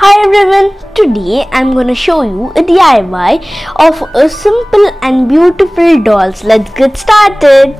Hi everyone, today I'm gonna show you a DIY of a simple and beautiful dolls. Let's get started.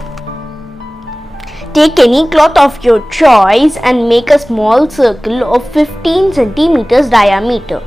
Take any cloth of your choice and make a small circle of 15 centimeters diameter.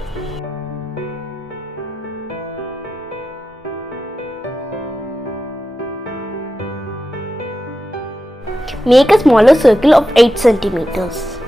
Make a smaller circle of 8 centimeters.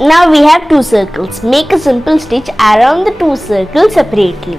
Now we have two circles. Make a simple stitch around the two circles separately.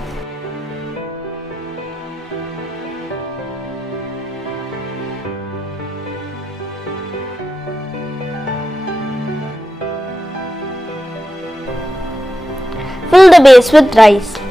Fill the base with rice.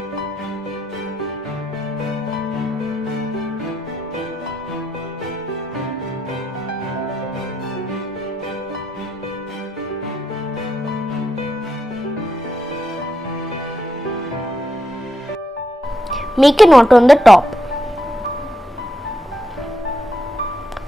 Make a knot on the top.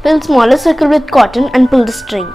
Fill smaller circle with cotton and pull the string.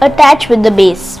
Attach with the base.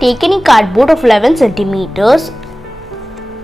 Take any cardboard of 11 centimeters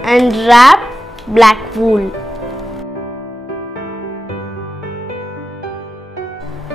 and wrap black wool.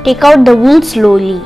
Take out the wool slowly.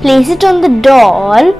Place it on the doll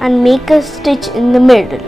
and make a stitch in the middle.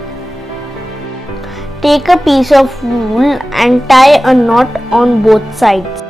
Take a piece of wool and tie a knot on both sides.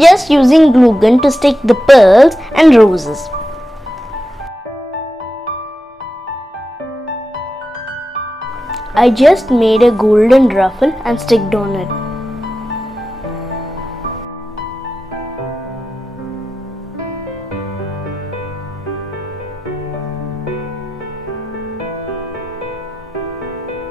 Just using glue gun to stick the pearls and roses. I just made a golden ruffle and sticked on it.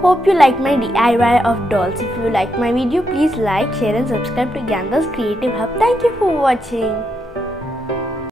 Hope you like my DIY of dolls. If you like my video, please like, share and subscribe to Gyanada's Creative Hub. Thank you for watching.